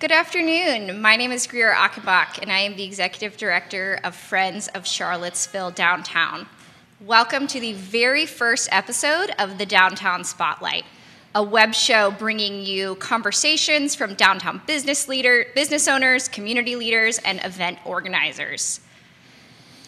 Good afternoon. My name is Greer Achenbach, and I am the Executive Director of Friends of Charlottesville Downtown. Welcome to the very first episode of the Downtown Spotlight, a web show bringing you conversations from downtown business leader, business owners, community leaders, and event organizers.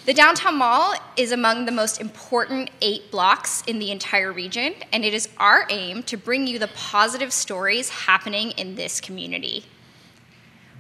The downtown mall is among the most important eight blocks in the entire region, and it is our aim to bring you the positive stories happening in this community.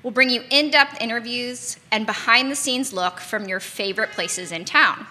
We'll bring you in depth interviews and behind the scenes look from your favorite places in town.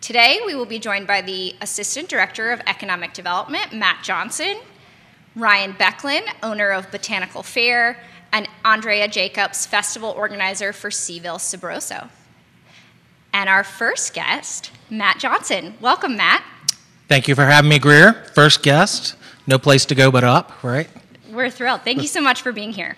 Today, we will be joined by the Assistant Director of Economic Development, Matt Johnson, Ryan Becklund, owner of Botanical Fare, and Andrea Jacobs, festival organizer for CVille Sabroso and our first guest, Matt Johnson. Welcome, Matt. Thank you for having me, Greer. First guest. No place to go but up, right? We're thrilled. Thank you so much for being here.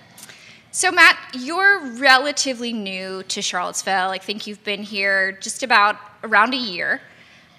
So, Matt, you're relatively new to Charlottesville. I think you've been here just about around a year.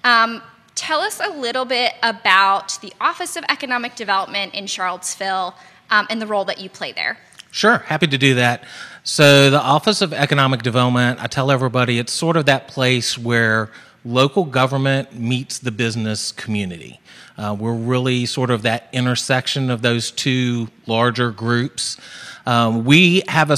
Um, tell us a little bit about the Office of Economic Development in Charlottesville um, and the role that you play there. Sure, happy to do that. So, the Office of Economic Development, I tell everybody, it's sort of that place where local government meets the business community. Uh, we're really sort of that intersection of those two larger groups. Um, we have a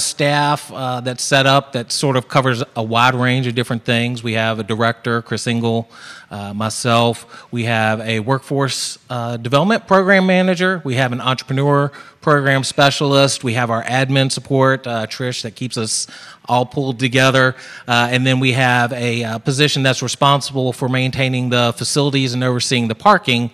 staff uh, that's set up that sort of covers a wide range of different things. We have a director, Chris Engel, uh, myself. We have a workforce uh, development program manager. We have an entrepreneur program specialist. We have our admin support, uh, Trish, that keeps us all pulled together. Uh, and then we have a uh, position that's responsible for maintaining the facilities and overseeing the parking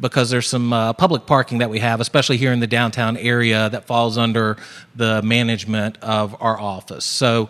because there's some uh, public parking that we have, especially here in the downtown area, that falls under the management of our office. So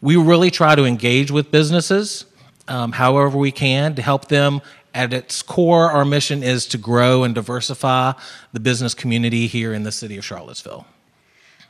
we really try to engage with businesses um, however we can to help them. At its core, our mission is to grow and diversify the business community here in the city of Charlottesville.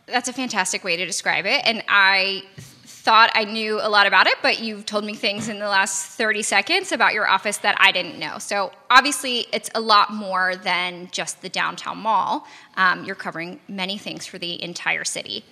That's a fantastic way to describe it. And I thought I knew a lot about it, but you've told me things in the last 30 seconds about your office that I didn't know. So obviously, it's a lot more than just the downtown mall. Um, you're covering many things for the entire city.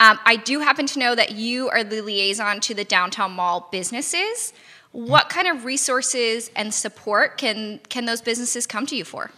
Um, I do happen to know that you are the liaison to the downtown mall businesses. What kind of resources and support can can those businesses come to you for?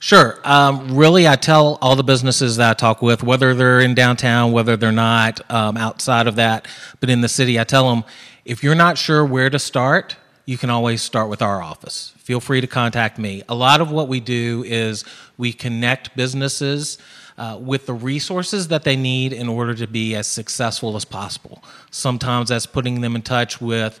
Sure. Um, really, I tell all the businesses that I talk with, whether they're in downtown, whether they're not um, outside of that, but in the city, I tell them if you're not sure where to start, you can always start with our office. Feel free to contact me. A lot of what we do is we connect businesses. Uh, with the resources that they need in order to be as successful as possible. Sometimes that's putting them in touch with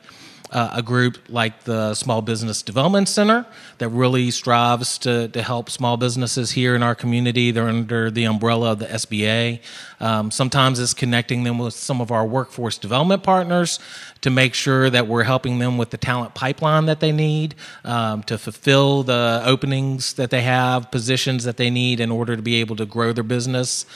uh, a group like the Small Business Development Center that really strives to, to help small businesses here in our community. They're under the umbrella of the SBA. Um, sometimes it's connecting them with some of our workforce development partners to make sure that we're helping them with the talent pipeline that they need um, to fulfill the openings that they have, positions that they need in order to be able to grow their business.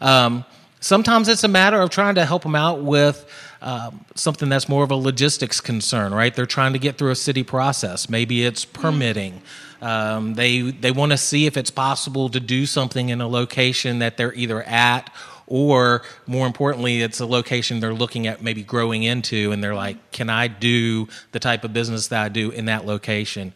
Um, sometimes it's a matter of trying to help them out with um, something that's more of a logistics concern, right? They're trying to get through a city process. Maybe it's permitting. Um, they they want to see if it's possible to do something in a location that they're either at or more importantly it's a location they're looking at maybe growing into and they're like can i do the type of business that i do in that location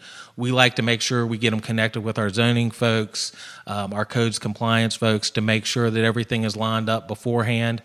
we like to make sure we get them connected with our zoning folks um, our codes compliance folks to make sure that everything is lined up beforehand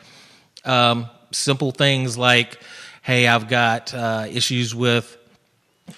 um, simple things like, hey, I've got uh, issues with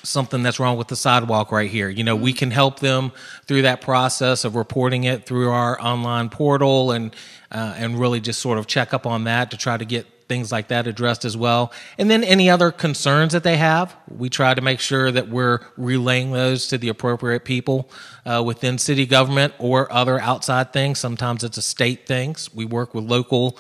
something that's wrong with the sidewalk right here. You know, we can help them through that process of reporting it through our online portal and uh, and really just sort of check up on that to try to get things like that addressed as well. And then any other concerns that they have, we try to make sure that we're relaying those to the appropriate people uh, within city government or other outside things. Sometimes it's a state things. We work with local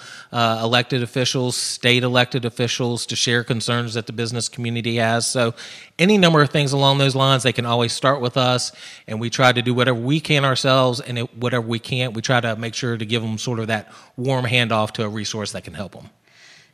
uh, elected officials, state elected officials to share concerns that the business community has. So any number of things along those lines, they can always start with us, and we try to do whatever we can ourselves, and it, whatever we can't, we try to make sure to give them sort of that warm handoff to a resource that can help them.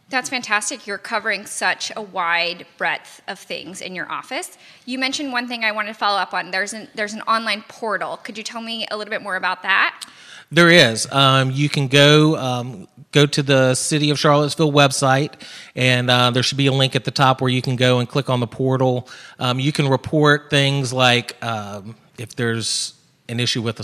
That's fantastic. You're covering such a wide breadth of things in your office. You mentioned one thing I wanted to follow up on. There's an there's an online portal. Could you tell me a little bit more about that? There is. Um, you can go um, go to the City of Charlottesville website, and uh, there should be a link at the top where you can go and click on the portal. Um, you can report things like um, if there's an issue with the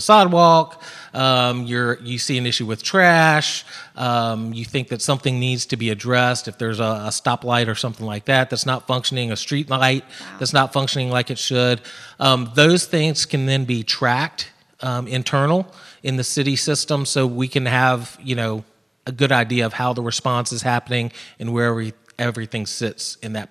sidewalk, um, you're, you see an issue with trash, um, you think that something needs to be addressed, if there's a, a stoplight or something like that that's not functioning, a street light wow. that's not functioning like it should, um, those things can then be tracked um, internal in the city system so we can have, you know, a good idea of how the response is happening and where every, everything sits in that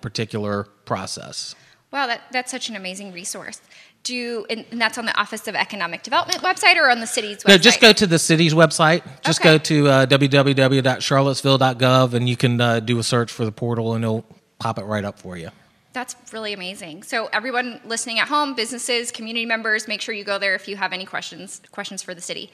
particular process. Wow, that, that's such an amazing resource do and that's on the office of economic development website or on the city's website no just go to the city's website. Just okay. go to uh, www.charlottesville.gov and you can uh, do a search for the portal and it'll pop it right up for you. That's really amazing. So everyone listening at home businesses community members make sure you go there if you have any questions questions for the city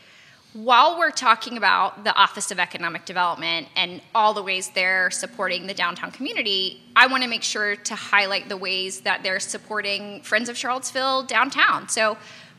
while we're talking about the Office of Economic Development and all the ways they're supporting the downtown community, I want to make sure to highlight the ways that they're supporting Friends of Charlottesville downtown. So,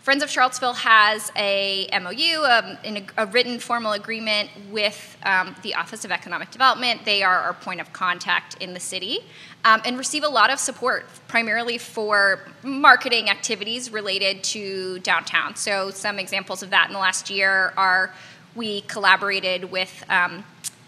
Friends of Charlottesville has a MOU, um, a, a, written formal agreement with um, the Office of Economic Development. They are our point of contact in the city um, and receive a lot of support, primarily for marketing activities related to downtown. So, some examples of that in the last year are we collaborated with um,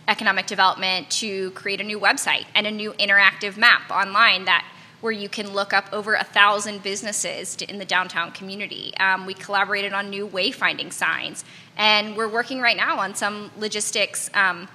economic development to create a new website and a new interactive map online that where you can look up over a thousand businesses in the downtown community. Um, we collaborated on new wayfinding signs, and we're working right now on some logistics um,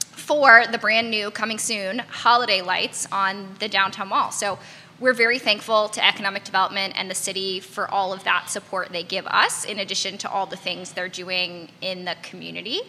for the brand new, coming soon, holiday lights on the downtown mall. So we're very thankful to economic development and the city for all of that support they give us, in addition to all the things they're doing in the community.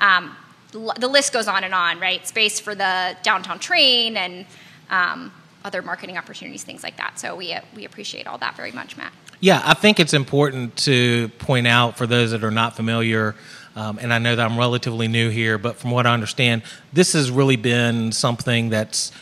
Um, the list goes on and on, right? Space for the downtown train and um, other marketing opportunities, things like that. So we, uh, we appreciate all that very much, Matt. Yeah, I think it's important to point out for those that are not familiar, um, and I know that I'm relatively new here, but from what I understand, this has really been something that's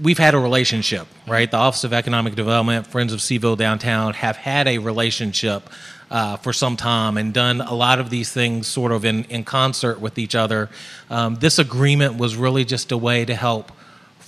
we've had a relationship, right? The Office of Economic Development, Friends of CVille Downtown have had a relationship uh, for some time and done a lot of these things sort of in, in concert with each other. Um, this agreement was really just a way to help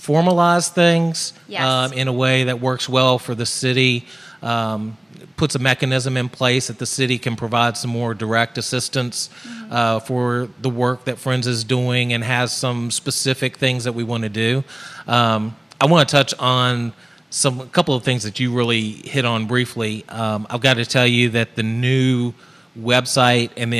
formalize things yes. um, in a way that works well for the city. Um, puts a mechanism in place that the city can provide some more direct assistance mm-hmm. uh, for the work that Friends is doing and has some specific things that we want to do. Um, I want to touch on some a couple of things that you really hit on briefly. Um, I've got to tell you that the new website and the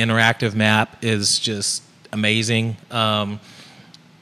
interactive map is just amazing. Um,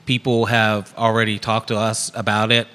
people have already talked to us about it.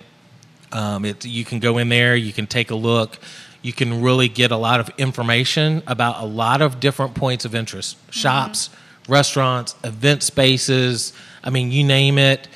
Um, it. You can go in there, you can take a look, you can really get a lot of information about a lot of different points of interest mm-hmm. shops, restaurants, event spaces. I mean, you name it,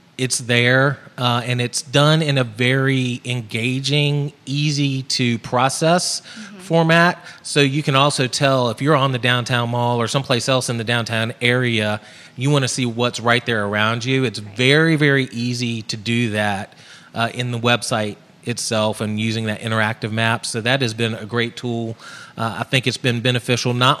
it's there. Uh, and it's done in a very engaging, easy to process mm-hmm. Format. So you can also tell if you're on the downtown mall or someplace else in the downtown area you want to see what's right there around you. It's very, very easy to do that uh, in the website itself and using that interactive map. So that has been a great tool. Uh, I think it's been beneficial not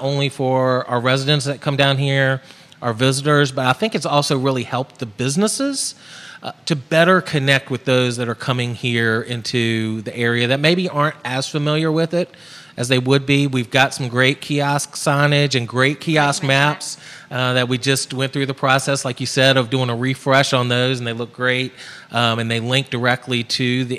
only for our residents that come down here, our visitors, but I think it's also really helped the businesses. Uh, to better connect with those that are coming here into the area that maybe aren't as familiar with it as they would be. We've got some great kiosk signage and great kiosk maps uh, that we just went through the process, like you said, of doing a refresh on those, and they look great. Um, and they link directly to the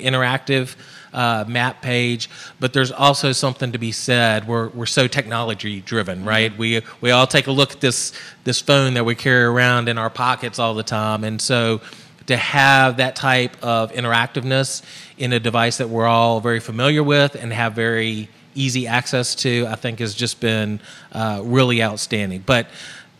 interactive uh, map page. But there's also something to be said. We're, we're so technology driven, right? We, we all take a look at this, this phone that we carry around in our pockets all the time. And so to have that type of interactiveness in a device that we're all very familiar with and have very easy access to, I think has just been uh, really outstanding. But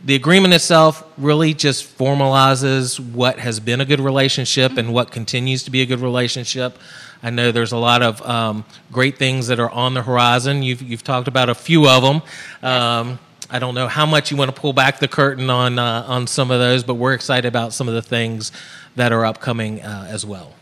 the agreement itself really just formalizes what has been a good relationship and what continues to be a good relationship. I know there's a lot of um, great things that are on the horizon. You've, you've talked about a few of them. Um, I don't know how much you want to pull back the curtain on uh, on some of those, but we're excited about some of the things that are upcoming uh, as well.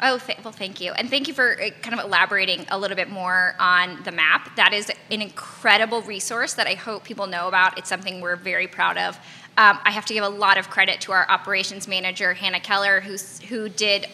Oh, th- well, thank you. And thank you for uh, kind of elaborating a little bit more on the map. That is an incredible resource that I hope people know about. It's something we're very proud of. Um, I have to give a lot of credit to our operations manager, Hannah Keller, who's, who did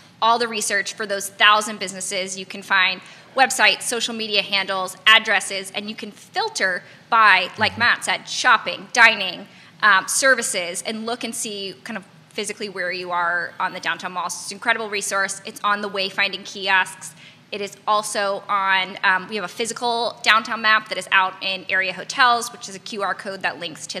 all the research for those thousand businesses. You can find websites, social media handles, addresses, and you can filter by, like Matt said, shopping, dining, um, services, and look and see kind of physically where you are on the downtown mall. So it's an incredible resource. It's on the wayfinding kiosks. It is also on, um, we have a physical downtown map that is out in area hotels, which is a QR code that links to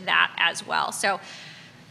that as well. So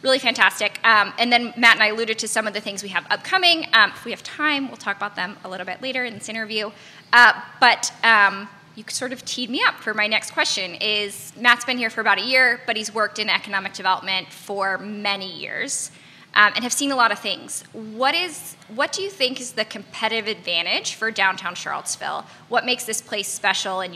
really fantastic. Um, and then Matt and I alluded to some of the things we have upcoming. Um, if we have time, we'll talk about them a little bit later in this interview. Uh, but um, you sort of teed me up for my next question is Matt's been here for about a year, but he's worked in economic development for many years um, and have seen a lot of things. What is what do you think is the competitive advantage for downtown Charlottesville? What makes this place special and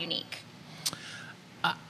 unique?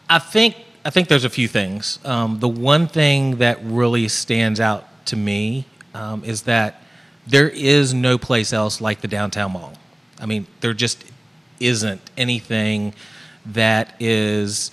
I think I think there's a few things. Um, the one thing that really stands out to me um, is that there is no place else like the downtown mall. I mean, there just isn't anything that is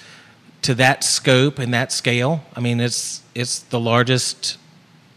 to that scope and that scale. I mean, it's it's the largest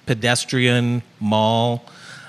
pedestrian mall,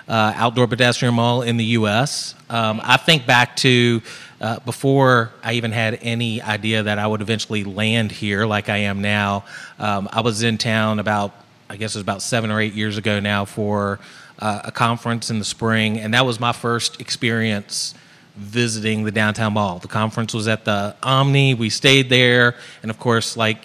uh, outdoor pedestrian mall in the U.S. Um, I think back to uh, before I even had any idea that I would eventually land here like I am now. Um, I was in town about, I guess it was about seven or eight years ago now for uh, a conference in the spring, and that was my first experience visiting the downtown mall. The conference was at the Omni. We stayed there, and of course, like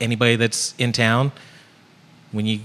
anybody that's in town, when you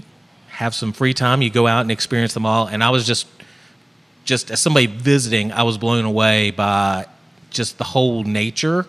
have some free time, you go out and experience them all. And I was just, just as somebody visiting, I was blown away by just the whole nature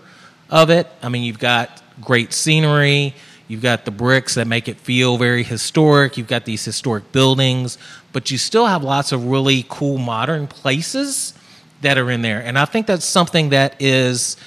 of it. I mean, you've got great scenery. You've got the bricks that make it feel very historic. You've got these historic buildings, but you still have lots of really cool modern places that are in there. And I think that's something that is,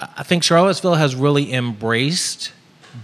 I think Charlottesville has really embraced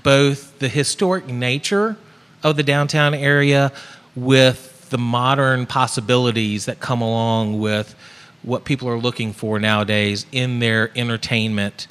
both the historic nature of the downtown area with the modern possibilities that come along with what people are looking for nowadays in their entertainment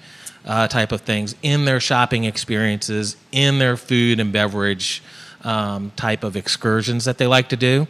uh, type of things, in their shopping experiences, in their food and beverage um, type of excursions that they like to do.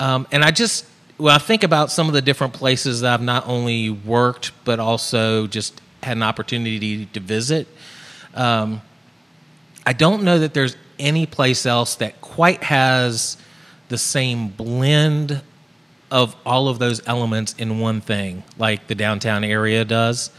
Um, and I just, when I think about some of the different places that I've not only worked, but also just had an opportunity to visit, um, I don't know that there's any place else that quite has the same blend of all of those elements in one thing, like the downtown area does.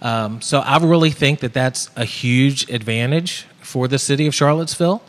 Um, so I really think that that's a huge advantage for the city of Charlottesville.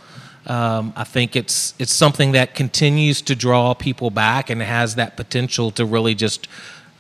Um, I think it's it's something that continues to draw people back and has that potential to really just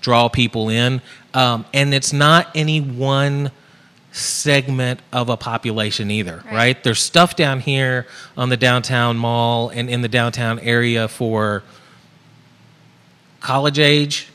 draw people in. Um, and it's not any one segment of a population either, right. right. There's stuff down here on the downtown mall and in the downtown area for college age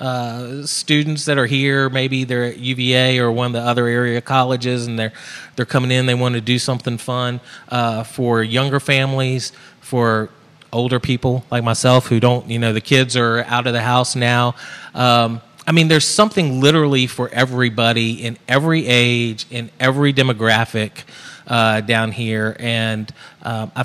uh, students that are here. Maybe they're at UVA or one of the other area colleges, and they're they're coming in. They want to do something fun uh, for younger families, for older people like myself who don't. You know, the kids are out of the house now. Um, I mean, there's something literally for everybody in every age, in every demographic uh, down here. And um, I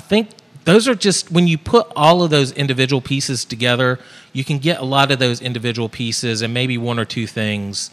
think those are just, when you put all of those individual pieces together, you can get a lot of those individual pieces and maybe one or two things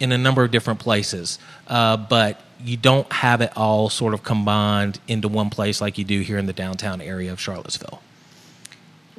in a number of different places. Uh, but you don't have it all sort of combined into one place like you do here in the downtown area of Charlottesville.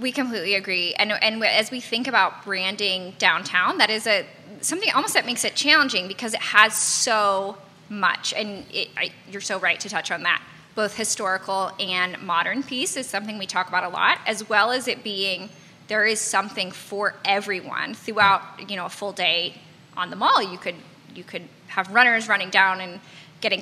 We completely agree, and and as we think about branding downtown, that is a something almost that makes it challenging because it has so much, and it, I, you're so right to touch on that. Both historical and modern piece is something we talk about a lot, as well as it being there is something for everyone throughout you know a full day on the mall. You could you could have runners running down and getting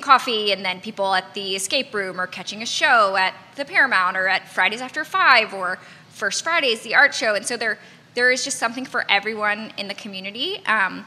coffee, and then people at the escape room or catching a show at the Paramount or at Fridays After Five or First Fridays, the art show, and so there there is just something for everyone in the community. Um,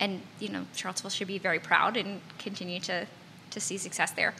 and you know, Charlottesville should be very proud and continue to to see success there.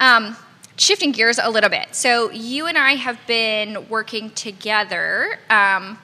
Um, shifting gears a little bit, so you and I have been working together um,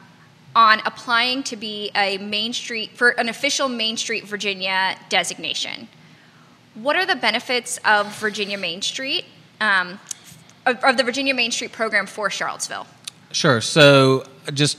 on applying to be a Main Street for an official Main Street Virginia designation. What are the benefits of Virginia Main Street, um, of, of the Virginia Main Street program for Charlottesville? Sure. So, just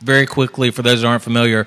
very quickly, for those that aren't familiar,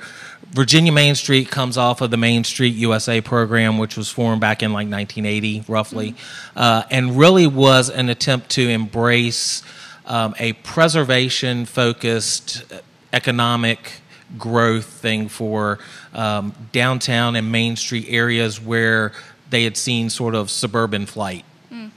Virginia Main Street comes off of the Main Street USA program, which was formed back in like 1980, roughly, mm-hmm. uh, and really was an attempt to embrace um, a preservation focused economic growth thing for um, downtown and Main Street areas where they had seen sort of suburban flight.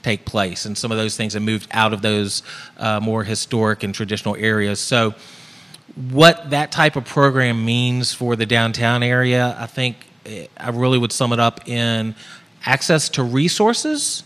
Take place, and some of those things have moved out of those uh, more historic and traditional areas. So, what that type of program means for the downtown area, I think eh, I really would sum it up in access to resources,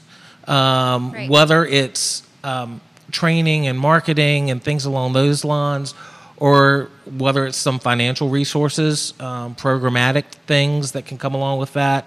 um, right. whether it's um, training and marketing and things along those lines, or whether it's some financial resources, um, programmatic things that can come along with that.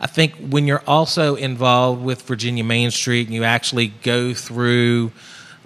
I think when you're also involved with Virginia Main Street and you actually go through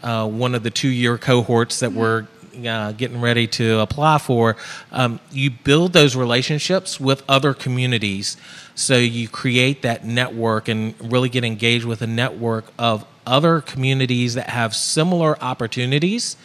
uh, one of the two year cohorts that we're uh, getting ready to apply for, um, you build those relationships with other communities. So you create that network and really get engaged with a network of other communities that have similar opportunities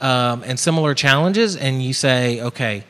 um, and similar challenges. And you say, okay,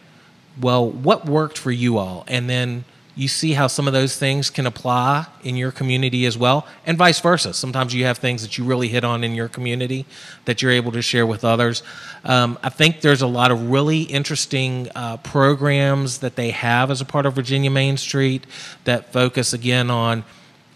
well, what worked for you all? And then you see how some of those things can apply in your community as well, and vice versa. Sometimes you have things that you really hit on in your community that you're able to share with others. Um, I think there's a lot of really interesting uh, programs that they have as a part of Virginia Main Street that focus again on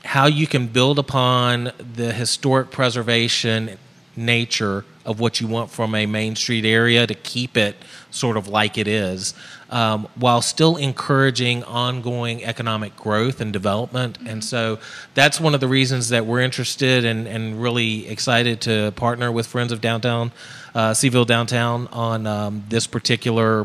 how you can build upon the historic preservation nature of what you want from a Main Street area to keep it sort of like it is um, while still encouraging ongoing economic growth and development. Mm-hmm. And so that's one of the reasons that we're interested and, and really excited to partner with Friends of Downtown, uh, CVille Downtown, on um, this particular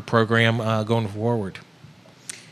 program uh, going forward.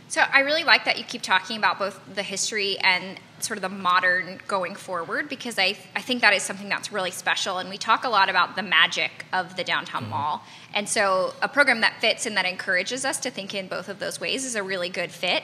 So I really like that you keep talking about both the history and sort of the modern going forward because I, I think that is something that's really special. And we talk a lot about the magic of the downtown mm-hmm. mall. And so a program that fits and that encourages us to think in both of those ways is a really good fit.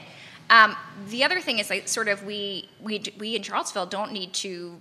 Um, the other thing is like sort of we, we, we in Charlottesville don't need to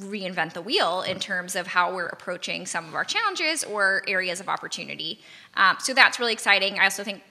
reinvent the wheel in terms of how we're approaching some of our challenges or areas of opportunity. Um, so that's really exciting. I also think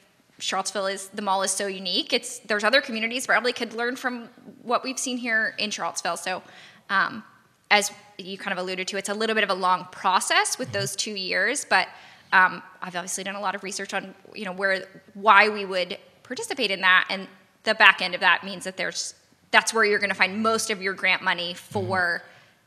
Charlottesville is the mall is so unique. It's there's other communities probably could learn from what we've seen here in Charlottesville. So, um, as you kind of alluded to, it's a little bit of a long process with those two years. But um, I've obviously done a lot of research on you know where why we would participate in that, and the back end of that means that there's that's where you're going to find most of your grant money for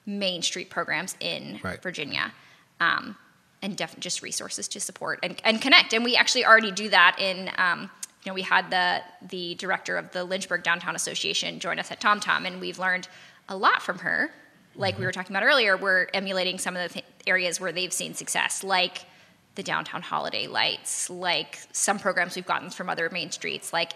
mm-hmm. Main Street programs in right. Virginia. Um, and def- just resources to support and, and connect. And we actually already do that in, um, you know, we had the, the director of the Lynchburg Downtown Association join us at TomTom, and we've learned a lot from her. Like we were talking about earlier, we're emulating some of the th- areas where they've seen success, like the downtown holiday lights, like some programs we've gotten from other main streets, like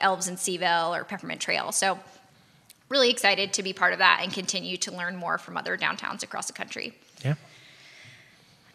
Elves in CVille or Peppermint Trail. So, really excited to be part of that and continue to learn more from other downtowns across the country. Yeah.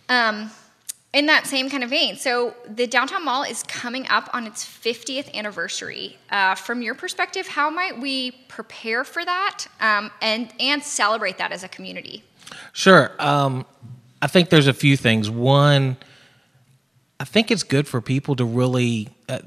Um, in that same kind of vein, so the downtown mall is coming up on its 50th anniversary. Uh, from your perspective, how might we prepare for that um, and and celebrate that as a community? Sure. Um, I think there's a few things. One, I think it's good for people to really uh,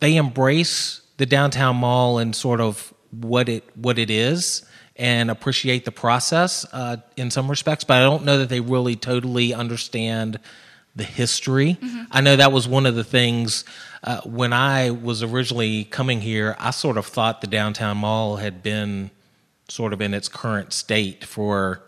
they embrace the downtown mall and sort of what it what it is and appreciate the process uh, in some respects, but I don't know that they really totally understand the history. Mm-hmm. I know that was one of the things uh, when I was originally coming here. I sort of thought the downtown mall had been sort of in its current state for,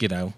you know,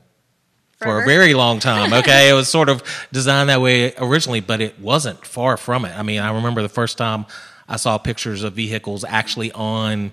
Forever. for a very long time. Okay, it was sort of designed that way originally, but it wasn't far from it. I mean, I remember the first time I saw pictures of vehicles actually on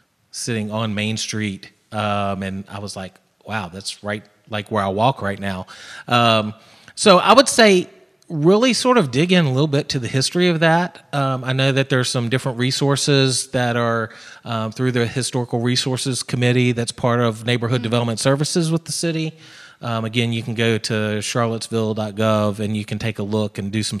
sitting on Main Street, um, and I was like, "Wow, that's right, like where I walk right now." Um, so I would say really sort of dig in a little bit to the history of that. Um, I know that there's some different resources that are um, through the Historical Resources Committee that's part of Neighborhood mm-hmm. Development Services with the city. Um, again, you can go to charlottesville.gov and you can take a look and do some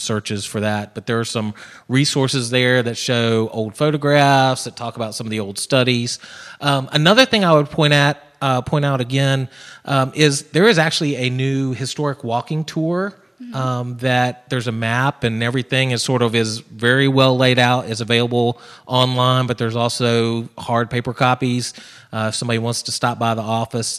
searches for that. But there are some resources there that show old photographs that talk about some of the old studies. Um, another thing I would point at uh, point out again um, is there is actually a new historic walking tour. Um, that there's a map and everything is sort of is very well laid out is available online but there's also hard paper copies uh, if somebody wants to stop by the office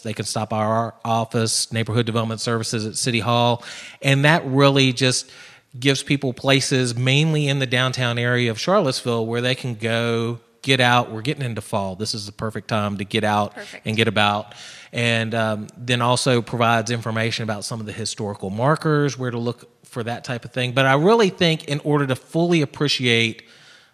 they can stop by our office neighborhood development services at city hall and that really just gives people places mainly in the downtown area of charlottesville where they can go get out we're getting into fall this is the perfect time to get out Perfect. and get about and um, then also provides information about some of the historical markers, where to look for that type of thing. But I really think in order to fully appreciate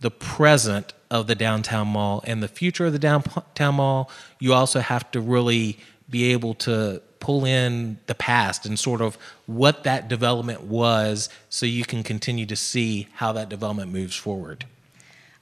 the present of the downtown mall and the future of the downtown mall, you also have to really be able to pull in the past and sort of what that development was so you can continue to see how that development moves forward.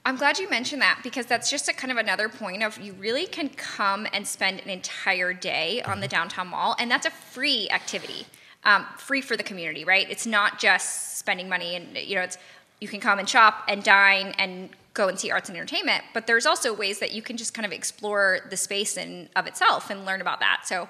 I'm glad you mentioned that because that's just a kind of another point of you really can come and spend an entire day on the downtown mall, and that's a free activity, um, free for the community, right? It's not just spending money, and you know, it's you can come and shop and dine and go and see arts and entertainment, but there's also ways that you can just kind of explore the space and of itself and learn about that. So,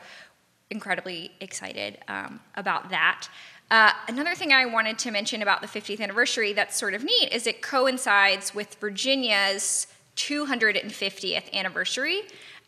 incredibly excited um, about that. Uh, another thing I wanted to mention about the 50th anniversary that's sort of neat is it coincides with Virginia's 250th anniversary.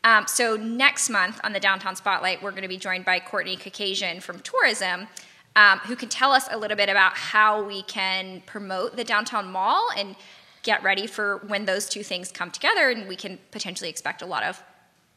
Um, so next month on the Downtown Spotlight, we're going to be joined by Courtney Cacatian from Tourism, um, who can tell us a little bit about how we can promote the downtown mall and get ready for when those two things come together, and we can potentially expect a lot of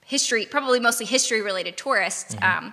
history, probably mostly history-related tourists um,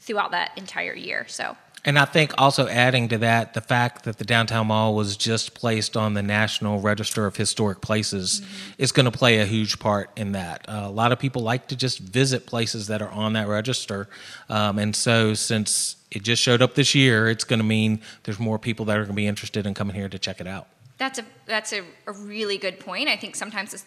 throughout that entire year. So. And I think also adding to that, the fact that the downtown mall was just placed on the National Register of Historic Places is going to play a huge part in that. Uh, a lot of people like to just visit places that are on that register. Um, and so, since it just showed up this year, it's going to mean there's more people that are going to be interested in coming here to check it out. That's a that's a, a really good point. I think sometimes as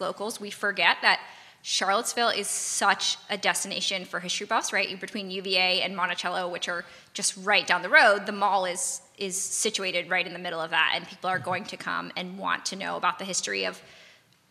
locals we forget that Charlottesville is such a destination for history buffs, right? Between UVA and Monticello, which are just right down the road, the mall is is situated right in the middle of that, and people are going to come and want to know about the history of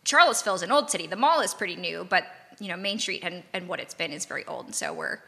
Charlottesville is an old city. The mall is pretty new, but you know Main Street and, and what it's been is very old, and so we're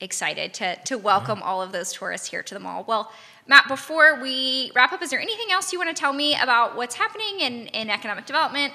excited to to welcome all of those tourists here to the mall. Well, Matt, before we wrap up, is there anything else you want to tell me about what's happening in, in economic development?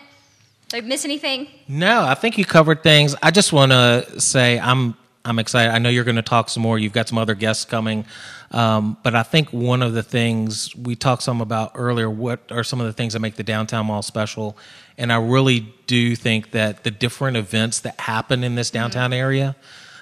Did I miss anything? No, I think you covered things. I just want to say I'm I'm excited. I know you're going to talk some more. You've got some other guests coming, um, but I think one of the things we talked some about earlier. What are some of the things that make the downtown mall special? And I really do think that the different events that happen in this downtown area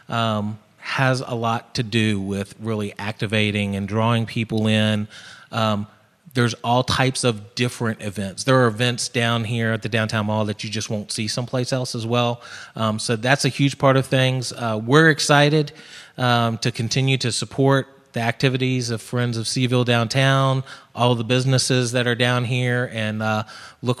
um, has a lot to do with really activating and drawing people in. Um, there's all types of different events. There are events down here at the downtown mall that you just won't see someplace else as well. Um, so that's a huge part of things. Uh, we're excited um, to continue to support the activities of Friends of CVille downtown, all the businesses that are down here, and uh, look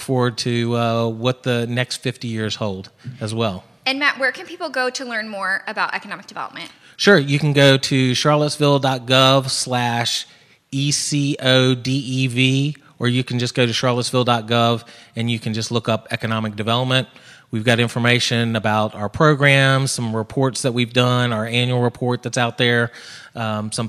forward to uh, what the next 50 years hold as well. And Matt, where can people go to learn more about economic development? Sure, you can go to charlottesville.gov slash E ECODEV, or you can just go to charlottesville.gov and you can just look up economic development. We've got information about our programs, some reports that we've done, our annual report that's out there. Um, some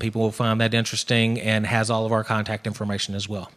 people will find that interesting and has all of our contact information as well.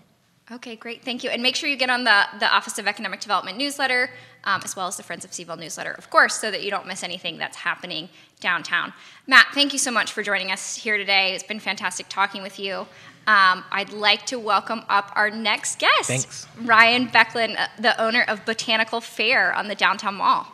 Okay, great, thank you. And make sure you get on the, the Office of Economic Development newsletter, um, as well as the Friends of CVille newsletter, of course, so that you don't miss anything that's happening downtown. Matt, thank you so much for joining us here today. It's been fantastic talking with you. Um, I'd like to welcome up our next guest, Thanks. Ryan Becklund, uh, the owner of Botanical Fare on the downtown mall.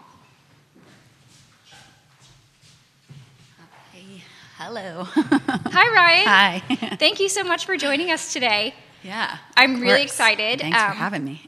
Hey, hello. Hi, Ryan. Hi. Thank you so much for joining us today. yeah. I'm really course. excited. Thanks Um, for having me.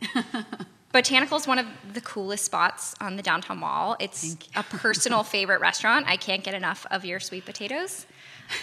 Botanical is one of the coolest spots on the downtown mall. It's a personal favorite restaurant. I can't get enough of your sweet potatoes.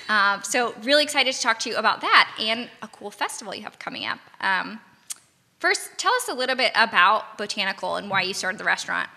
Um, so, really excited to talk to you about that and a cool festival you have coming up. Um, first, tell us a little bit about Botanical and why you started the restaurant.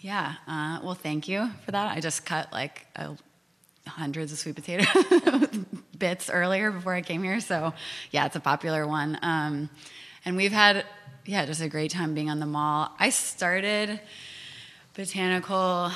yeah. Uh, well, thank you for that. I just cut like a, hundreds of sweet potato bits earlier before I came here. So yeah, it's a popular one. Um, and we've had yeah just a great time being on the mall. I started botanical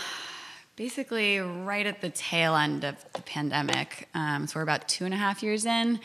basically right at the tail end of the pandemic. Um, so we're about two and a half years in,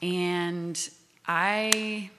and I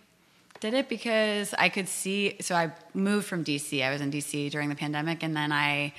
did it because I could see. So I moved from DC. I was in DC during the pandemic, and then I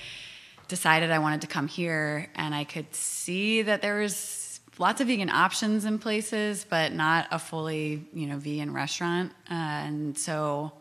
decided I wanted to come here, and I could see that there was lots of vegan options in places, but not a fully you know vegan restaurant. Uh, and so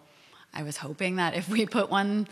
I was hoping that if we put one,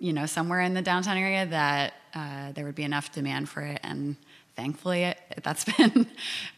you know, somewhere in the downtown area, that uh, there would be enough demand for it. And thankfully, it, that's been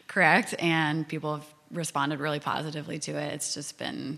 correct, and people have responded really positively to it. It's just been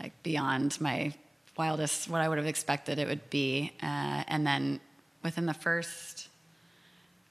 like beyond my wildest what I would have expected it would be. Uh, and then within the first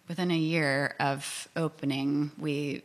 within a year of opening, we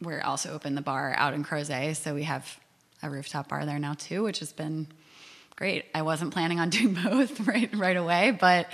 we're also open the bar out in Crozet, so we have a rooftop bar there now too, which has been great. I wasn't planning on doing both right right away, but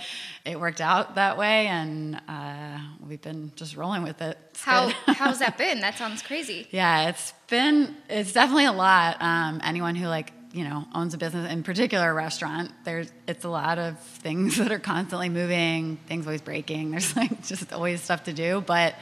it worked out that way, and uh, we've been just rolling with it. It's How how's that been? That sounds crazy. Yeah, it's been it's definitely a lot. Um, anyone who like you know owns a business, in particular a restaurant, there's it's a lot of things that are constantly moving, things always breaking. There's like just always stuff to do, but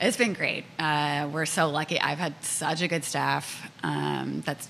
it's been great. Uh, we're so lucky. I've had such a good staff. Um, that's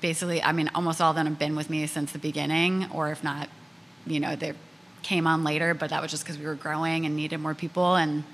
basically, I mean, almost all of them have been with me since the beginning, or if not, you know, they came on later, but that was just because we were growing and needed more people. And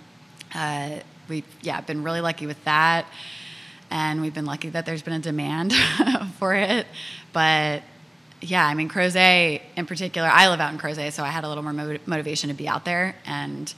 uh, we, yeah, been really lucky with that. And we've been lucky that there's been a demand for it. But yeah, I mean, Crozet in particular, I live out in Crozet, so I had a little more motiv- motivation to be out there. And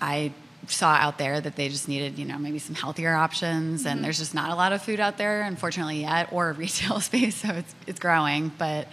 I saw out there that they just needed, you know, maybe some healthier options. And there's just not a lot of food out there, unfortunately, yet, or a retail space. So it's it's growing, but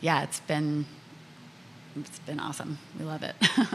yeah, it's been it's been awesome. We love it.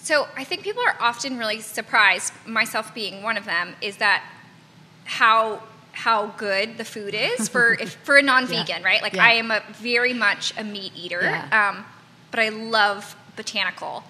So I think people are often really surprised, myself being one of them, is that how how good the food is for if, for a non-vegan, Yeah. right? Like Yeah. I am a very much a meat eater, Yeah. um, but I love botanical.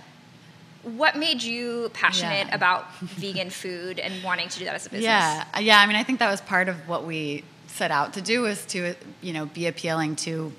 What made you passionate Yeah. about vegan food and wanting to do that as a business? Yeah, yeah. I mean, I think that was part of what we set out to do was to, you know, be appealing to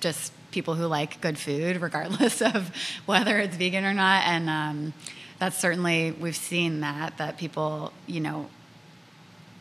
just people who like good food, regardless of whether it's vegan or not. And um, that's certainly we've seen that that people, you know,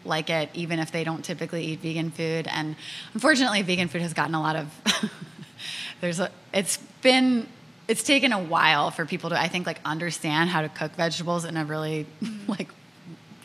like it even if they don't typically eat vegan food. And unfortunately, vegan food has gotten a lot of. there's a. It's been. It's taken a while for people to, I think, like understand how to cook vegetables in a really like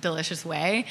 delicious way,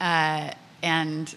uh, and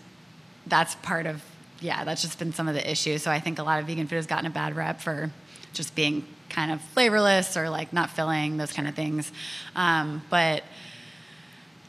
that's part of yeah. That's just been some of the issues. So I think a lot of vegan food has gotten a bad rep for just being kind of flavorless or like not filling those kind of things. Um, but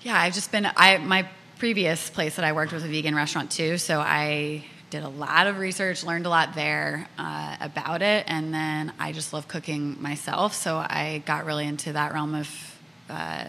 yeah, I've just been I my previous place that I worked was a vegan restaurant too, so I did a lot of research, learned a lot there uh, about it, and then I just love cooking myself, so I got really into that realm of uh,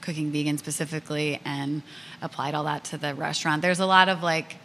cooking vegan specifically and applied all that to the restaurant. There's a lot of like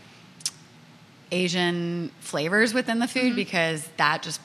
Asian flavors within the food because that just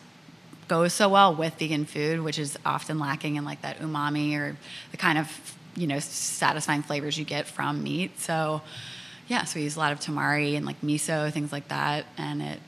goes so well with vegan food, which is often lacking in like that umami or the kind of you know satisfying flavors you get from meat. So yeah, so we use a lot of tamari and like miso, things like that, and it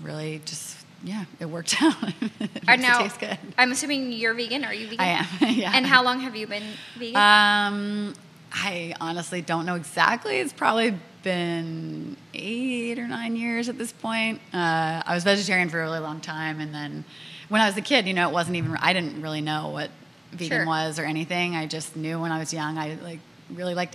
really just yeah, it worked out. it makes now, it taste good. I'm assuming you're vegan. Are you vegan? I am. yeah. And how long have you been vegan? Um, I honestly don't know exactly. It's probably been eight or nine years at this point. Uh, I was vegetarian for a really long time, and then when I was a kid, you know, it wasn't even. I didn't really know what vegan Sure. was or anything. I just knew when I was young. I like really liked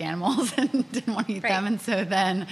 animals and didn't want to eat Right. them, and so then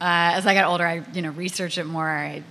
uh, as I got older, I you know researched it more. I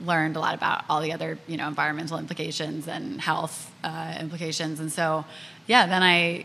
learned a lot about all the other you know environmental implications and health uh, implications, and so yeah, then I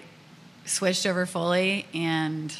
switched over fully, and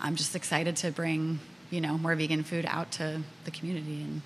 I'm just excited to bring you know more vegan food out to the community and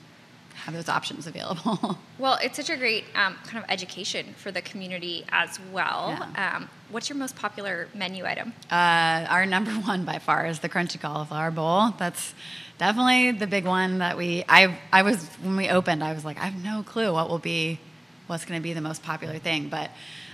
have those options available. Well, it's such a great um, kind of education for the community as well. Yeah. Um, what's your most popular menu item? Uh, our number one by far is the crunchy cauliflower bowl. That's definitely the big one that we. I I was when we opened, I was like, I have no clue what will be, what's going to be the most popular thing. But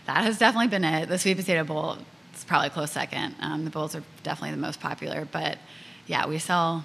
that has definitely been it. The sweet potato bowl is probably a close second. Um, the bowls are definitely the most popular, but yeah, we sell.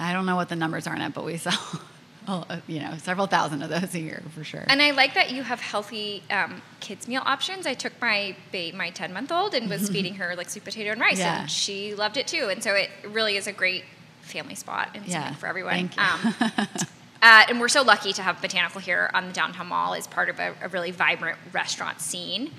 I don't know what the numbers are in it, but we sell, oh, uh, you know, several thousand of those a year for sure. And I like that you have healthy um, kids meal options. I took my ba- my ten month old and was feeding her like sweet potato and rice, Yeah. and she loved it too. And so it really is a great family spot and Yeah, something for everyone. thank you. Um, uh, and we're so lucky to have Botanical here on the downtown mall as part of a, a really vibrant restaurant scene.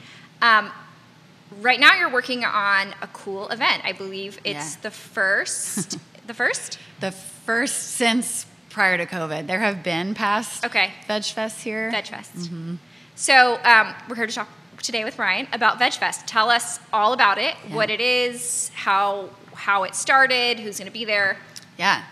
Um, right now, you're working on a cool event. I believe it's Yeah. the first. the first? the first since prior to COVID, there have been past Okay. Veg Fests here. Veg Fest. Mm-hmm. So um, we're here to talk today with Ryan about Veg Fest. Tell us all about it, Yeah. what it is, how how it started, who's going to be there. Yeah.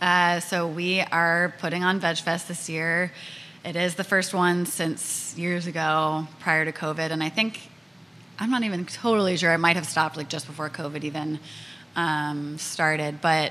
Uh, so we are putting on Veg Fest this year. It is the first one since years ago, prior to COVID, and I think I'm not even totally sure. It might have stopped like just before COVID even um, started, but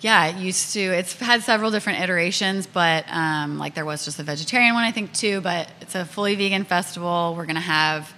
yeah, it used to. It's had several different iterations, but um, like there was just a vegetarian one, I think too. But it's a fully vegan festival. We're gonna have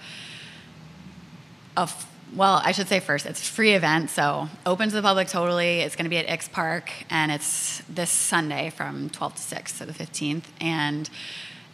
a f- well, I should say first, it's a free event, so open to the public totally. It's going to be at Ix Park, and it's this Sunday from 12 to 6, so the 15th. And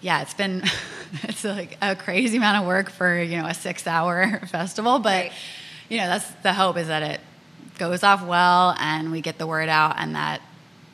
yeah, it's been it's like a crazy amount of work for you know a six-hour festival, but Right. you know that's the hope is that it goes off well and we get the word out and that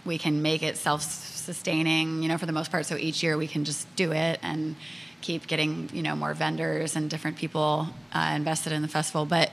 we can make it self-sustaining you know for the most part. So each year we can just do it and keep getting you know more vendors and different people uh, invested in the festival. But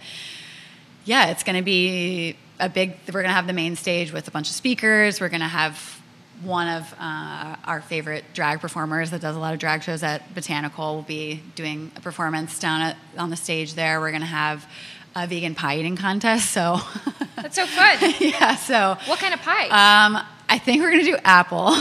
yeah it's going to be a big we're going to have the main stage with a bunch of speakers. We're going to have one of uh, our favorite drag performers that does a lot of drag shows at botanical will be doing a performance down at, on the stage there. We're going to have a vegan pie eating contest so That's so fun. yeah so what kind of pie? um, i think we're going to do apple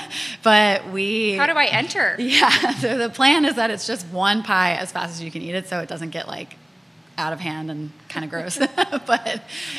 but we how do I enter? yeah. So the plan is that it's just one pie as fast as you can eat it, so it doesn't get like out of hand and kind of gross. but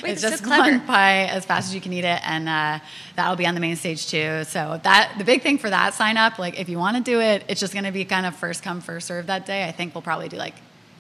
Wait, it's that's so just one pie as fast as you can eat it, and uh, that'll be on the main stage too. So that the big thing for that sign up, like if you want to do it, it's just going to be kind of first come first serve that day. I think we'll probably do like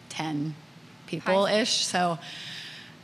ten people ish. So.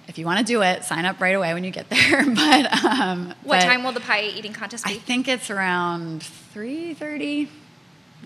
If you want to do it, sign up right away when you get there. But um, What but time will the pie eating contest be? I think it's around three thirty.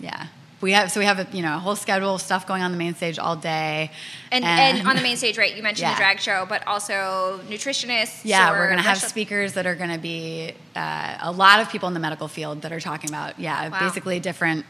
Yeah, we have so we have a you know a whole schedule of stuff going on the main stage all day, and, and on the main stage, right? You mentioned Yeah. the drag show, but also nutritionists. yeah, we're gonna have speakers that are gonna be uh, a lot of people in the medical field that are talking about yeah Wow. basically different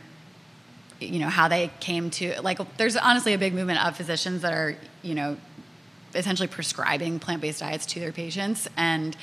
you know how they came to like there's honestly a big movement of physicians that are you know essentially prescribing plant-based diets to their patients and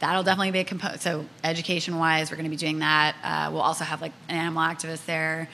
that'll definitely be a component so education wise we're going to be doing that. Uh, we'll also have like an animal activist there.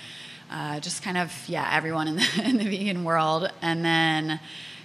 Uh, just kind of yeah everyone in the, in the vegan world. And then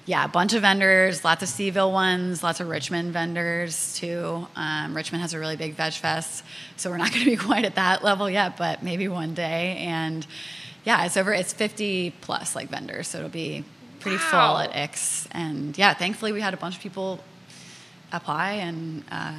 yeah a bunch of vendors lots of CVille ones lots of richmond vendors too. Um, richmond has a really big veg fest so we're not going to be quite at that level yet but maybe one day. And yeah it's over it's 50 plus like vendors so it'll be pretty Wow. full at Ix. And yeah, thankfully we had a bunch of people apply, and uh,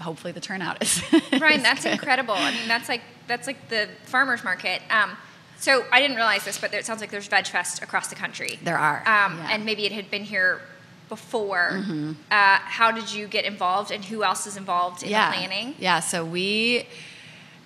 hopefully the turnout is. Ryan, is that's good. incredible. I mean, that's like that's like the farmers market. Um, so I didn't realize this, but there, it sounds like there's Veg Fest across the country. There are, um, yeah. Mm-hmm. and maybe it had been here before. Uh, how did you get involved, and who else is involved in yeah. the planning? Yeah, so we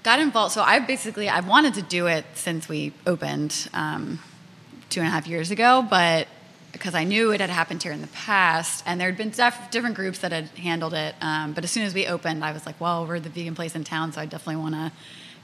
got involved. So I basically I wanted to do it since we opened um, two and a half years ago, but because I knew it had happened here in the past, and there had been def- different groups that had handled it. Um, but as soon as we opened, I was like, well, we're the vegan place in town, so I definitely want to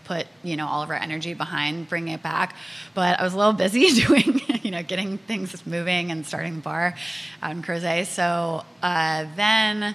put you know all of our energy behind bringing it back. But I was a little busy doing you know getting things moving and starting the bar out in Crozet. So uh, then.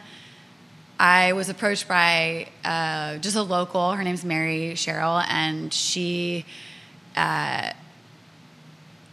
I was approached by uh, just a local. Her name's Mary Cheryl, and she uh,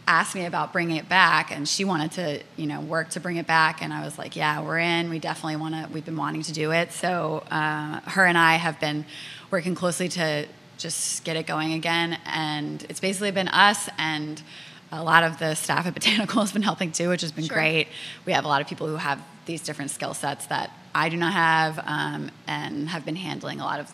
asked me about bringing it back, and she wanted to, you know, work to bring it back. And I was like, "Yeah, we're in. We definitely want to. We've been wanting to do it." So uh, her and I have been working closely to just get it going again, and it's basically been us and. A lot of the staff at Botanical has been helping too, which has been Sure. great. We have a lot of people who have these different skill sets that I do not have, um, and have been handling a lot of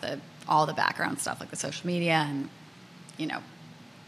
the all the background stuff like the social media and you know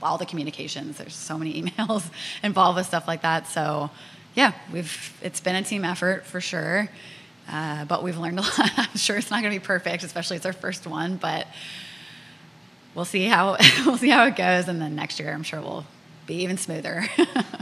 all the communications. There's so many emails involved with stuff like that. So, yeah, we've it's been a team effort for sure. Uh, but we've learned a lot. I'm sure it's not going to be perfect, especially it's our first one. But we'll see how we'll see how it goes, and then next year I'm sure we'll be even smoother.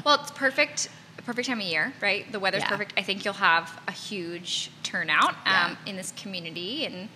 well, it's perfect. Perfect time of year, right? The weather's Yeah. perfect. I think you'll have a huge turnout um, Yeah. in this community, and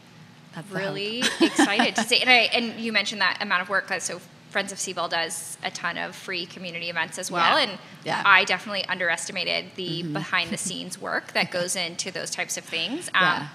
That's really excited to see. And, I, and you mentioned that amount of work. uh, So Friends of CVille does a ton of free community events as well, Yeah. and. I definitely underestimated the behind the scenes work that goes into those types of things. Um.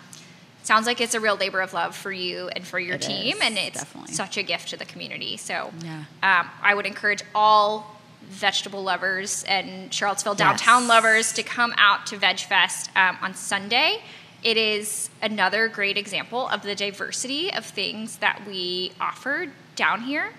Sounds like it's a real labor of love for you and for your It team, is, and it's definitely. such a gift to the community. So, um, I would encourage all vegetable lovers and Charlottesville downtown Yes. lovers to come out to Veg Fest um, on Sunday. It is another great example of the diversity of things that we offer down here.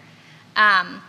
Um,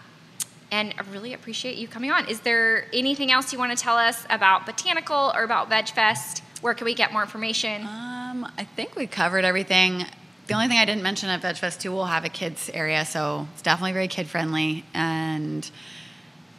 and I really appreciate you coming on. Is there anything else you want to tell us about Botanical or about Veg Fest? Where can we get more information? Um, I think we covered everything. The only thing I didn't mention at Veg Fest too, we'll have a kids area, so it's definitely very kid friendly. And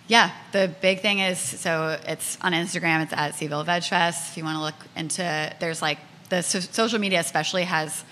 yeah, the big thing is so it's on Instagram. It's at CVille Veg Fest. If you want to look into, there's like the so- social media especially has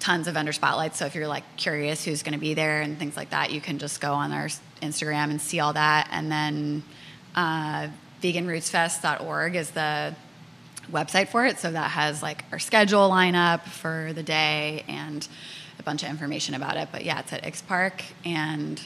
tons of vendor spotlights. So if you're like curious who's going to be there and things like that, you can just go on our Instagram and see all that. And then uh, veganrootsfest.org is the website for it. So that has like our schedule lineup for the day and a bunch of information about it. But yeah, it's at X Park and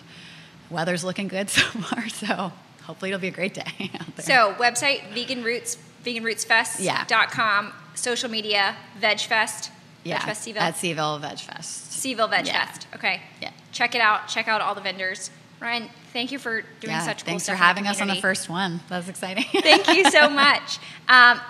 weather's looking good so far. So hopefully it'll be a great day out there. So website vegan roots veganrootsfest.com, social media vegfest yeah, vegfest CVille at CVille Vegfest. CVille Veg Yeah. Fest. Okay. Yeah. Check it out. Check out all the vendors. Ryan, thank you for doing yeah, such cool thanks for stuff. in having us on the first one. That was exciting. Thank you so much. Um,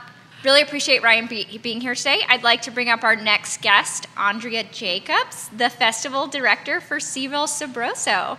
really appreciate Ryan be, being here today. I'd like to bring up our next guest, Andrea Jacobs, the festival director for CVille Sabroso.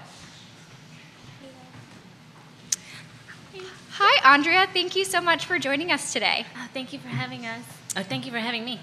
Hi, Andrea. Thank you so much for joining us today. Oh, thank you for having us. Oh, thank you for having me.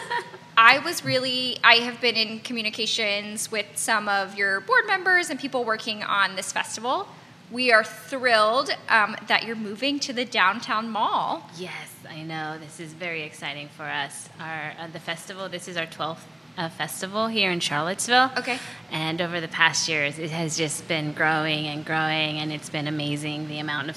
I was really, I have been in communications with some of your board members and people working on this festival. We are thrilled um, that you're moving to the downtown mall. yes, I know. This is very exciting for us. Our uh, the festival. This is our twelfth uh, festival here in Charlottesville. Okay. And over the past years, it has just been growing and growing, and it's been amazing the amount of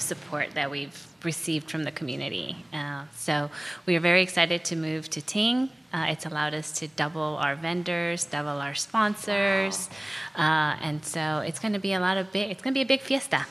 support that we've received from the community. Uh, so we are very excited to move to Ting. Uh, it's allowed us to double our vendors, double our sponsors, uh, and so it's going to be a lot of big. It's going to be a big fiesta.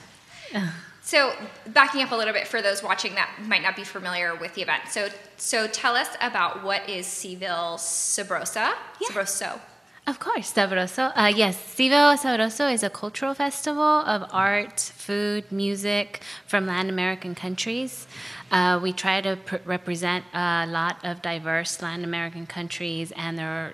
So, backing up a little bit for those watching that might not be familiar with the event. So, so tell us about what is CVille Sabrosa? Yeah. Sabroso. Of course, Sabroso. Uh, yes, CVille Sabroso is a cultural festival of art, food, music from Latin American countries. Uh, we try to pr- represent a lot of diverse Latin American countries and their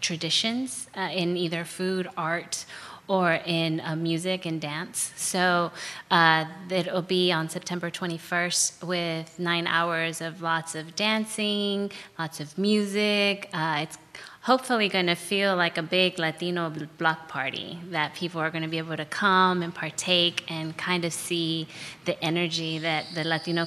traditions uh, in either food, art, or in uh, music and dance. So uh, it'll be on September 21st with nine hours of lots of dancing, lots of music. Uh, it's hopefully going to feel like a big Latino block party that people are going to be able to come and partake and kind of see the energy that the Latino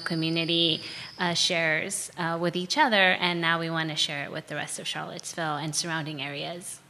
community uh, shares uh, with each other. And now we want to share it with the rest of Charlottesville and surrounding areas.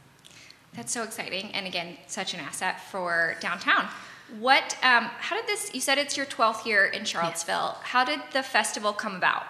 That's so exciting, and again, such an asset for downtown. What? Um, how did this? You said it's your 12th year in Charlottesville. How did the festival come about?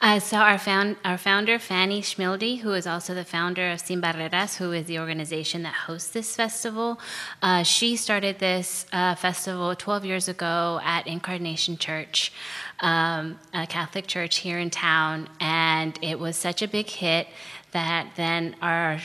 Uh, so our, found, our founder, Fanny Schmilde, who is also the founder of Sin Barreras, who is the organization that hosts this festival, uh, she started this uh, festival 12 years ago at Incarnation Church, um, a Catholic church here in town, and it was such a big hit that then our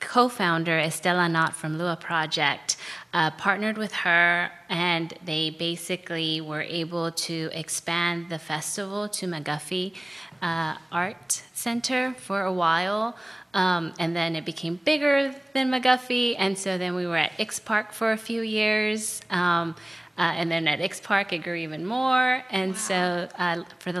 co-founder Estela Knott from Lua Project uh, partnered with her, and they basically were able to expand the festival to McGuffey uh, Art Center for a while, um, and then it became bigger than McGuffey, and so then we were at X Park for a few years. Um, Uh, and then at X Park, it grew even more. And so uh, for the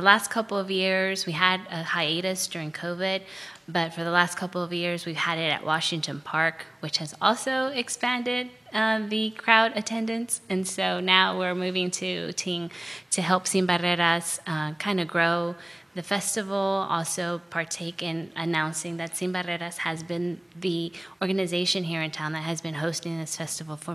last couple of years, we had a hiatus during COVID, but for the last couple of years, we've had it at Washington Park, which has also expanded uh, the crowd attendance. And so now we're moving to Ting to help Sin Barreras uh, kind of grow the festival, also partake in announcing that Sin Barreras has been the organization here in town that has been hosting this festival for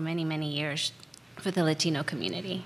many, many years for the Latino community.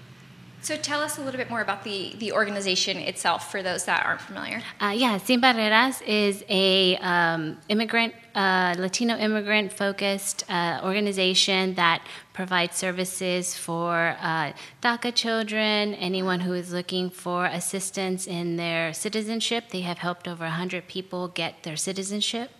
So tell us a little bit more about the, the organization itself for those that aren't familiar. Uh, yeah, Sin Barreras is a um, immigrant, uh, Latino immigrant focused uh, organization that provides services for uh, DACA children, anyone who is looking for assistance in their citizenship. They have helped over 100 people get their citizenship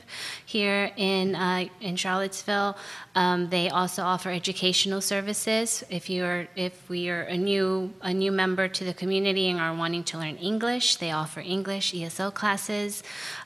here in uh, in Charlottesville. Um, they also offer educational services. If you're if we are a new a new member to the community and are wanting to learn English, they offer English ESL classes.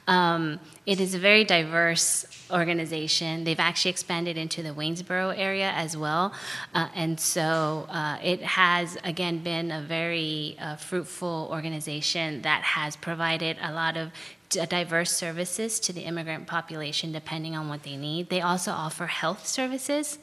Um, it is a very diverse organization. They've actually expanded into the Waynesboro area as well. Uh, and so uh, it has, again, been a very uh, fruitful organization that has provided a lot of diverse services to the immigrant population depending on what they need. They also offer health services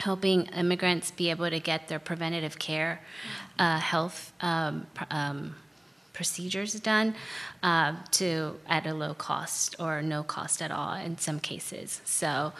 helping immigrants be able to get their preventative care, uh, health um, um, procedures done uh, to at a low cost or no cost at all in some cases. So.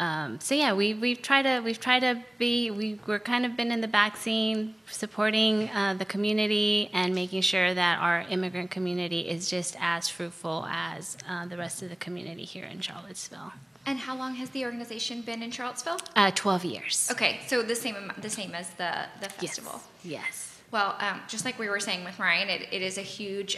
Um, so yeah, we we've tried to we've tried to be we we're kind of been in the back scene supporting uh, the community and making sure that our immigrant community is just as fruitful as uh, the rest of the community here in Charlottesville. And how long has the organization been in Charlottesville? Uh, Twelve years. Okay, so the same the same as the the festival. Yes. yes. Well, um, just like we were saying with Ryan, it, it is a huge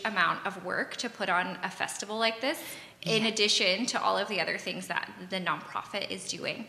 amount of work to put on a festival like this, yeah. in addition to all of the other things that the nonprofit is doing.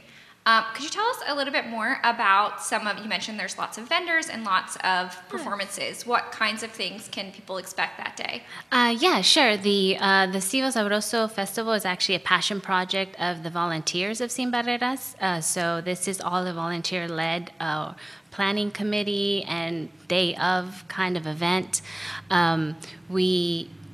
Um, could you tell us a little bit more about some of, you mentioned there's lots of vendors and lots of performances. Yeah. What kinds of things can people expect that day? Uh, yeah, sure. The, uh, the CVille Sabroso Festival is actually a passion project of the volunteers of Sin Barreras. Uh, so this is all a volunteer led uh, planning committee and day of kind of event. Um, we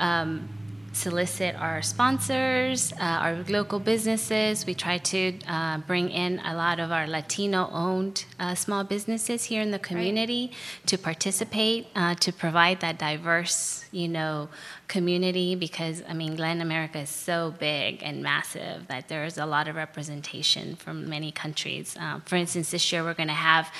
um, solicit our sponsors, uh, our local businesses. We try to uh, bring in a lot of our Latino owned uh, small businesses here in the community right. to participate, uh, to provide that diverse, you know, community because, I mean, Latin America is so big and massive that there's a lot of representation from many countries. Uh, for instance, this year we're going to have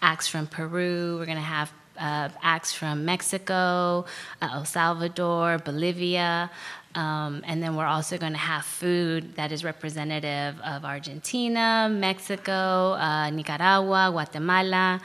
acts from Peru, we're going to have uh, acts from Mexico, uh, El Salvador, Bolivia. Um, and then we're also going to have food that is representative of Argentina, Mexico, uh, Nicaragua, Guatemala,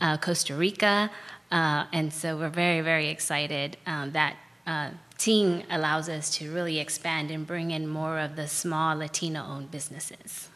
uh, Costa Rica. Uh, and so we're very, very excited um, that uh, Ting allows us to really expand and bring in more of the small Latino owned businesses.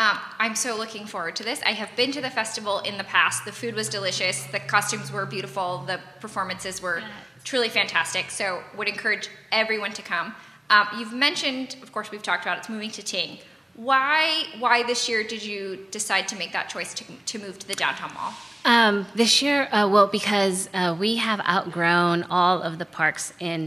Um, I'm so looking forward to this. I have been to the festival in the past. The food was delicious. The costumes were beautiful. The performances were truly fantastic. So, would encourage everyone to come. Um, you've mentioned, of course, we've talked about it's moving to Ting. Why, why this year did you decide to make that choice to, to move to the downtown mall? Um, this year, uh, well, because uh, we have outgrown all of the parks in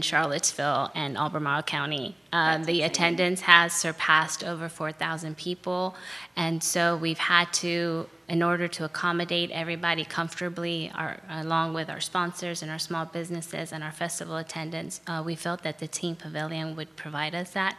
Charlottesville and Albemarle County. Uh, the attendance has surpassed over 4,000 people, and so we've had to, in order to accommodate everybody comfortably, our, along with our sponsors and our small businesses and our festival attendants, uh, we felt that the Ting Pavilion would provide us that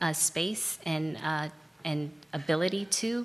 uh, space and uh, and ability to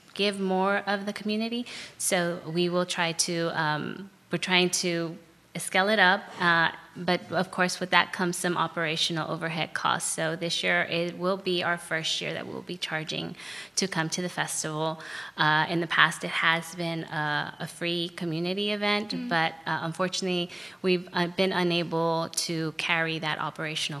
give more of the community. So we will try to, um, we're trying to scale it up. Uh, but of course, with that comes some operational overhead costs. So this year, it will be our first year that we'll be charging to come to the festival. Uh, in the past, it has been a, a free community event, mm-hmm. but uh, unfortunately, we've uh, been unable to carry that operational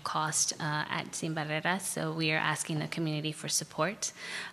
cost uh, at Sin Barreras. So we are asking the community for support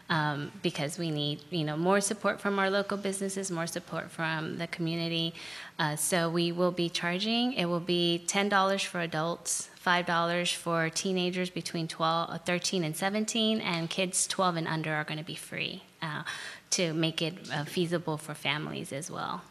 um, because we need, you know, more support from our local businesses, more support from the community. Uh, so we will be charging. It will be $10 for adults, $5 for teenagers between 12, uh, 13 and 17, and kids 12 and under are going to be free uh, to make it uh, feasible for families as well.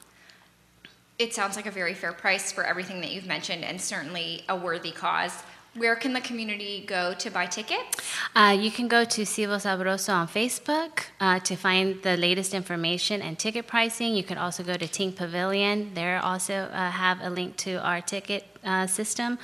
it sounds like a very fair price for everything that you've mentioned and certainly a worthy cause. Where can the community go to buy tickets? Uh, you can go to CVille Sabroso on Facebook uh, to find the latest information and ticket pricing. You could also go to Ting Pavilion. There also uh, have a link to our ticket uh, system.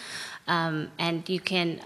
Um, and you can,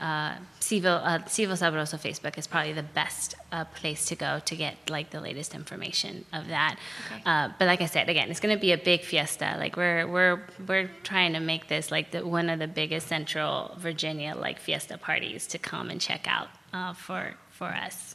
CVille, uh, Sabroso Facebook is probably the best uh, place to go to get like the latest information of that. Okay. Uh, but like I said, again, it's going to be a big fiesta. Like we're we're we're trying to make this like the, one of the biggest Central Virginia like fiesta parties to come and check out uh, for for us.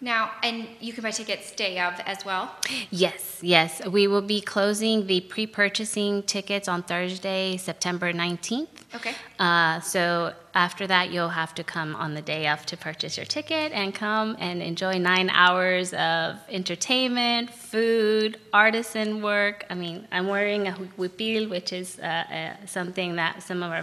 Now, and you can buy tickets day of as well. Yes, yes. We will be closing the pre purchasing tickets on Thursday, September 19th. Okay. Uh, so after that, you'll have to come on the day of to purchase your ticket and come and enjoy nine hours of entertainment, food, artisan work. I mean, I'm wearing a huipil, which is uh, uh, something that some of our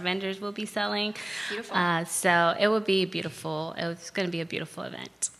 vendors will be selling. Beautiful. Uh, so it will be beautiful. It's going to be a beautiful event.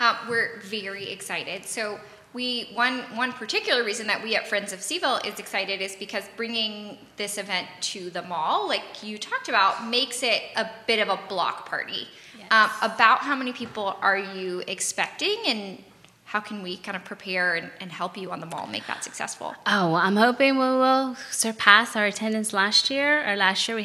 Um, we're very excited. So we one one particular reason that we at Friends of CVille is excited is because bringing this event to the mall, like you talked about, makes it a bit of a block party. Yes. Um, about how many people are you expecting, and how can we kind of prepare and, and help you on the mall make that successful? Oh, I'm hoping we will surpass our attendance last year. Or last year we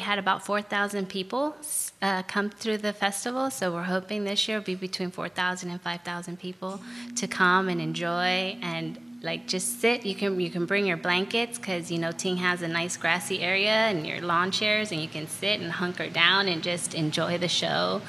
had about 4,000 people uh, come through the festival, so we're hoping this year will be between 4,000 and 5,000 people to come and enjoy and like just sit. You can you can bring your blankets because you know Ting has a nice grassy area and your lawn chairs, and you can sit and hunker down and just enjoy the show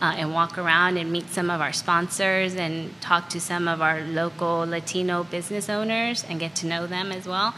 uh, and walk around and meet some of our sponsors and talk to some of our local Latino business owners and get to know them as well.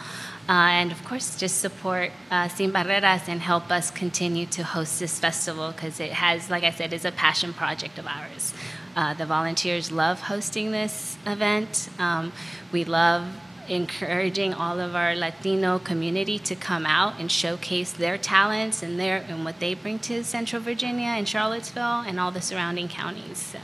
Uh, and of course, just support uh, Sin Barreras and help us continue to host this festival because it has, like I said, is a passion project of ours. Uh, the volunteers love hosting this event. Um, we love encouraging all of our Latino community to come out and showcase their talents and their and what they bring to Central Virginia and Charlottesville and all the surrounding counties. So.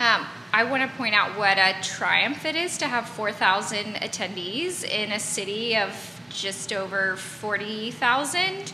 Um, I want to point out what a triumph it is to have 4,000 attendees in a city of just over 40,000.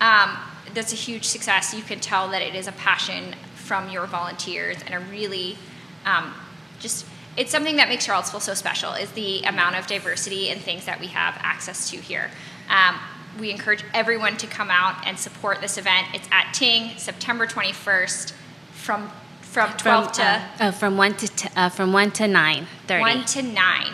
Um, that's a huge success. You can tell that it is a passion from your volunteers and a really um, just it's something that makes Charlottesville so special is the amount of diversity and things that we have access to here. Um, we encourage everyone to come out and support this event. It's at Ting, September 21st, from from 12 from, to uh, uh, from one to t- uh, from one to nine thirty. 1 to 9.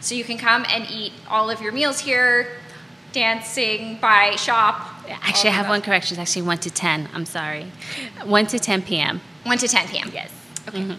So you can come and eat all of your meals here, dancing, buy, shop. Actually, I have one correction. It's actually one to ten. I'm sorry, one to ten p.m. 1 to 10 p.m. Yes. Okay.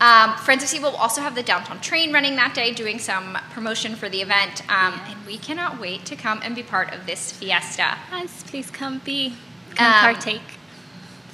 Um, Friends of CVille will also have the downtown train running that day, doing some promotion for the event. Um, And we cannot wait to come and be part of this fiesta. Yes, please come be come Um, partake.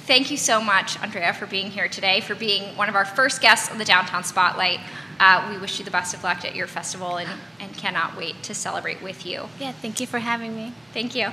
Thank you so much, Andrea, for being here today, for being one of our first guests on the Downtown Spotlight. Uh, we wish you the best of luck at your festival and, and cannot wait to celebrate with you. Yeah, thank you for having me. Thank you.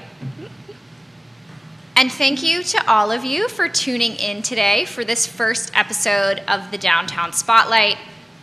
And thank you to all of you for tuning in today for this first episode of the Downtown Spotlight.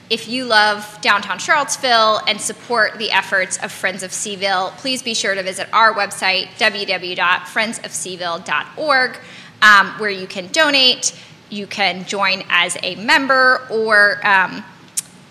If you love downtown Charlottesville and support the efforts of Friends of CVille, please be sure to visit our website, www.friendsofcville.org, um, where you can donate, you can join as a member, or, um,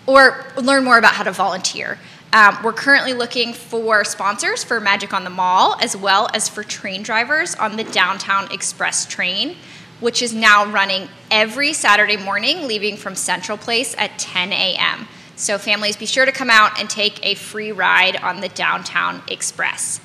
or learn more about how to volunteer. Um, we're currently looking for sponsors for Magic on the Mall, as well as for train drivers on the Downtown Express train, which is now running every Saturday morning, leaving from Central Place at 10 a.m. So, families, be sure to come out and take a free ride on the Downtown Express.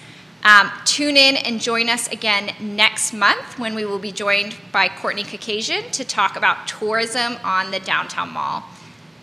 Um, tune in and join us again next month when we will be joined by Courtney Cacatian to talk about tourism on the Downtown Mall.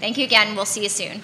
Thank you again. We'll see you soon.